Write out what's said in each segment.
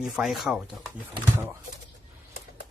มีไฟเข้าเจ้ามีไฟเข้า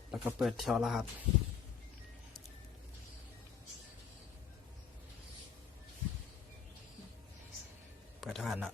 แล้วก็เปิดเที่ยวรหัสเปิดรหัสนะ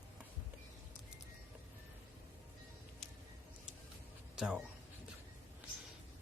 เจ้า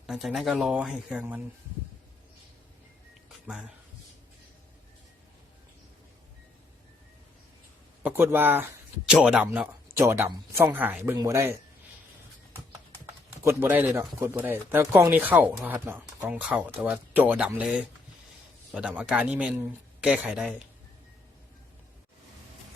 หลังจากนั้นก็รอให้เครื่องมันขึ้นมา ปรากฏว่าจอดำเนาะจอดำซ่องหายเบิ่งบ่ได้ กดบ่ได้เลยเนาะกดบ่ได้ แต่กล้องนี้เข้ารหัสเนาะกล้องเข้า แต่ว่าจอดำเลยจอดำอาการนี้แมันแก้ไขได้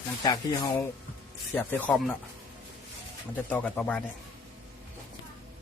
หลังจากที่เราเสียบไปคอมเนาะมันจะต่อกันประมาณเนี้ย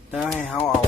แล้วให้เขาเอา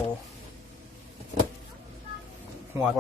หัวไป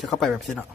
จะเข้าไปแบบนี้เนาะ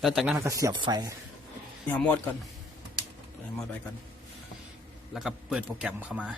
แล้วจากนั้นเราก็เสียบไฟนี่เอาหมดก่อนเปิดหมดไว้ก่อน แล้วก็เปิดโปรแกรมเข้ามา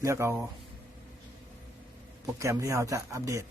เลือกเอาโปรแกรมที่เราจะอัปเดต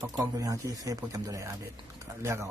ประกอบตัวนี้เราที่ใช้โปรแกรมตัวไหนอัปเดตก็เลือกเอา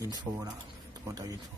อินโฟนะโปรตัวอินโฟ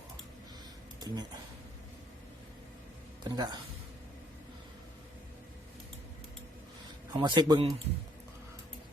ทีนี้ตัวนี้ก็เอามาเช็คบิง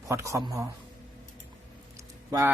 พอร์ตคอมเขาว่า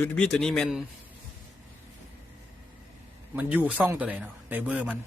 USB ตัวนี้มันมันอยู่ซ่องตัวไหนเนาะไดเบอร์มัน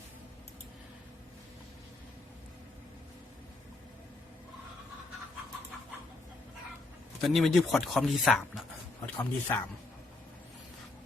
ตัวนี้มันอยู่พอร์ตคอมที่สามเนาะพอร์ตคอมที่สาม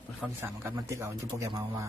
พอร์ตคอมที่สามมันก็มันติ๊กเอาอยู่โปรแกรมเอามา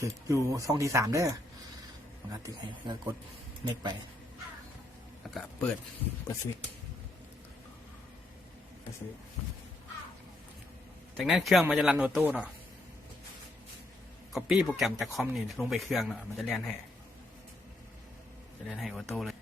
ถึกอยู่ซ่องที่สามเด้อมันก็ติ๊กให้แล้วกดเน็กไป แล้วก็เปิดเปิดสวิตช์เปิดสวิตช์ จากนั้นเครื่องมันจะรันออโต้เนาะก๊อปปี้โปรแกรมจากคอมนี่ลงไปเครื่องเนาะมันจะเรียนให้ จะเรียนให้ออโต้เลย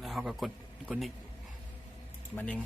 แล้วเขาก็กดกดนี่มันเอง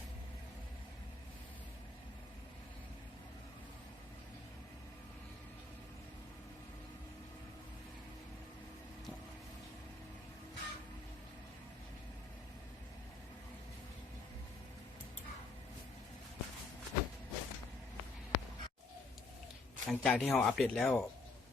หลังจากที่เราอัปเดตแล้ว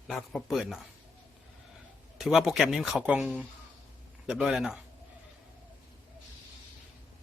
เราก็มาเปิดเนาะถือว่าโปรแกรมนี้เขากรองเรียบร้อยแล้วเนาะ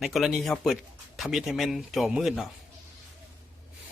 ในกรณีที่เราเปิดทำอินเทอร์เมนจอมืดเนาะ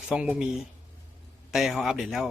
ซ่องบ่มี แต่เราอัปเดตแล้ว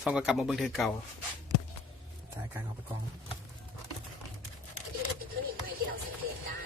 ซ่องก็กลับมาเบิ่งเธอเก่าสถานการณ์เขาไปกรองเทคนิคใหม่ที่เราสังเกตได้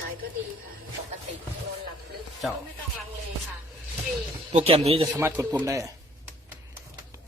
ขายก็ดีค่ะปกตินอนหลับลึกเจ้าไม่ต้องลังเลค่ะให้โปรแกรมตัวนี้จะสามารถกดปุ่มได้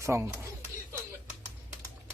ซ่องเนาะ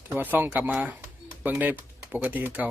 ถือว่าซ่องกลับมาเบิ่งได้ปกติคือเก่า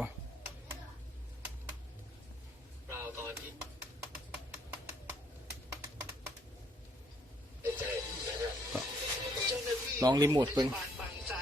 ลองรีโมทเบิ่งบานบางใจ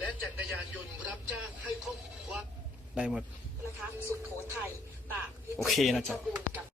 และจักรยานยนต์รับจ้างให้ครอบครัวได้หมดนะคะสุโขทัยตากพิจิตรโอเคนะจ๊ะพชรบูรณ์